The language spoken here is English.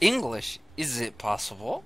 English. Is it possible?